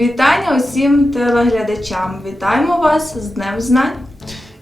Вітання усім телеглядачам. Вітаємо вас з Днем Знань.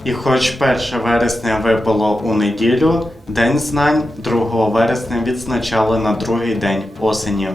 І хоч 1 вересня випало у неділю, День знань 2 вересня відзначали на другий день осені.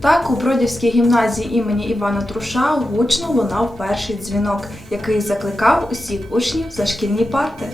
Так, у Бродівській гімназії імені Івана Труша гучно лунав перший дзвінок, який закликав усіх учнів за шкільні парти.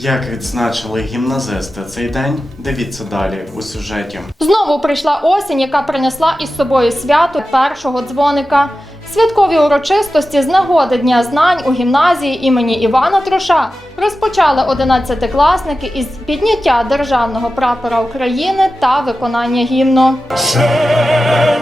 Як відзначили гімназисти цей день, дивіться далі у сюжеті. Знову прийшла осінь, яка принесла із собою свято першого дзвоника. Святкові урочистості з нагоди Дня знань у гімназії імені Івана Труша розпочали одинадцятикласники із підняття державного прапора України та виконання гімну. Ще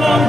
нам,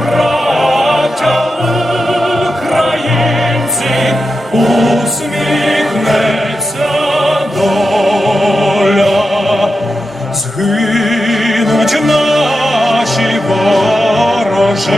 згинуть наші вороженьки,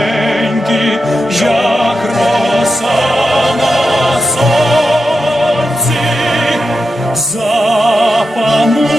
як роса на сонці, запануємо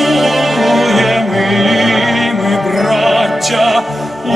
ми, браття, у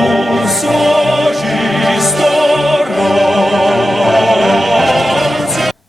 своїй сторонці.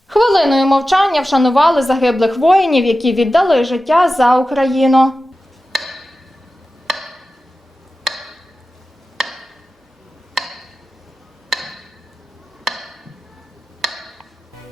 Хвилиною мовчання вшанували загиблих воїнів, які віддали життя за Україну.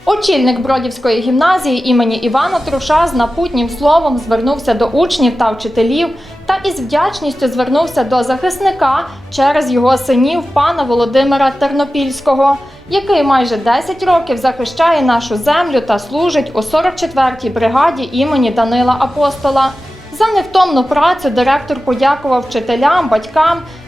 Очільник Бродівської гімназії імені Івана Труша з напутнім словом звернувся до учнів та вчителів та із вдячністю звернувся до захисника через його синів пана Володимира Тернопільського, який майже 10 років захищає нашу землю та служить у 44-й бригаді імені Данила Апостола. За невтомну працю директор подякував вчителям, батькам,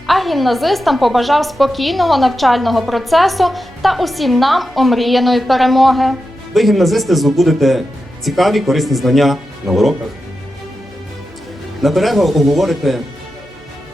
а гімназистам побажав спокійного навчального процесу та усім нам омріяної перемоги. Ви, гімназисти, здобудете цікаві, корисні знання на уроках. На перервах обговорите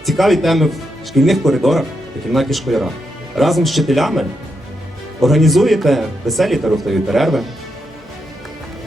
цікаві теми в шкільних коридорах та кімнаті школяра. Разом з вчителями організуєте веселі та рухливі перерви,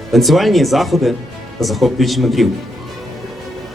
танцювальні заходи та захоплюючі мандрівки.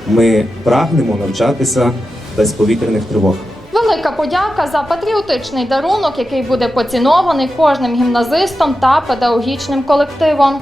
Ми прагнемо навчатися без повітряних тривог. Велика подяка за патріотичний дарунок, який буде поцінований кожним гімназистом та педагогічним колективом.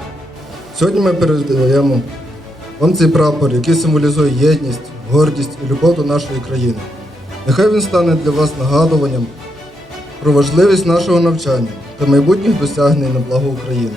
Сьогодні ми передаємо вам цей прапор, який символізує єдність, гордість і любов до нашої країни. Нехай він стане для вас нагадуванням про важливість нашого навчання та майбутніх досягнень на благо України.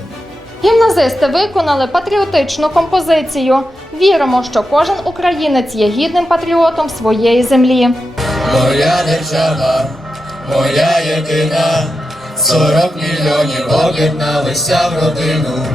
Гімназисти виконали патріотичну композицію. Віримо, що кожен українець є гідним патріотом своєї землі. Моя держава, моя єдина, сорок мільйонів об'єдналися в родину,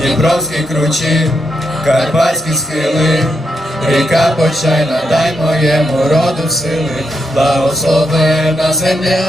Дніпровські кручі, Карпатські схили, ріка почайна, дай моєму роду сили, благословена земля,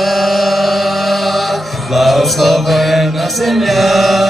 благословена земля.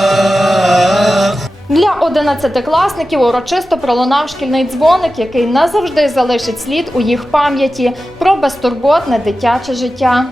Для одинадцятикласників урочисто пролунав шкільний дзвоник, який назавжди залишить слід у їх пам'яті про безтурботне дитяче життя.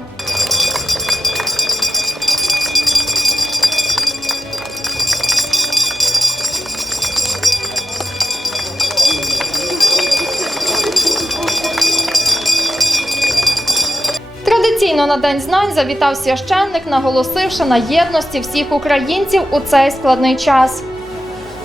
Традиційно на День знань завітав священник, наголосивши на єдності всіх українців у цей складний час.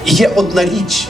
І є одна річ.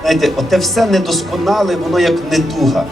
Знаєте, оте все недосконале, воно як недуга.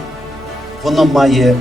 Воно має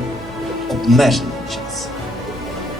обмежений час.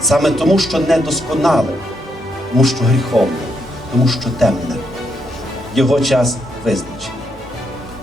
Саме тому, що недосконале, тому що гріховне, тому що темне. Його час визначений.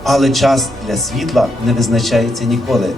Але час для світла не визначається ніколи.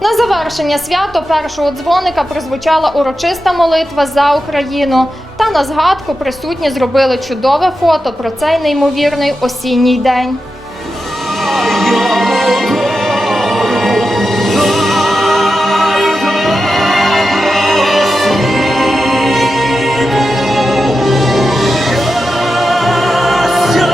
На завершення свято першого дзвоника прозвучала урочиста молитва за Україну. Та на згадку присутні зробили чудове фото про цей неймовірний осінній день.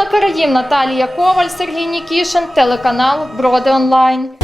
Оксана Караїв, Наталія Коваль, Сергій Нікішин, телеканал Броди Онлайн.